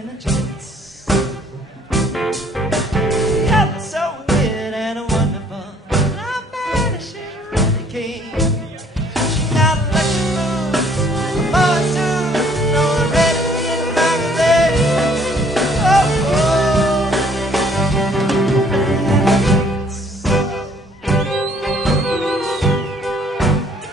and the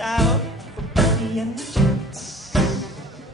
out for Betty and the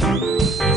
Jets.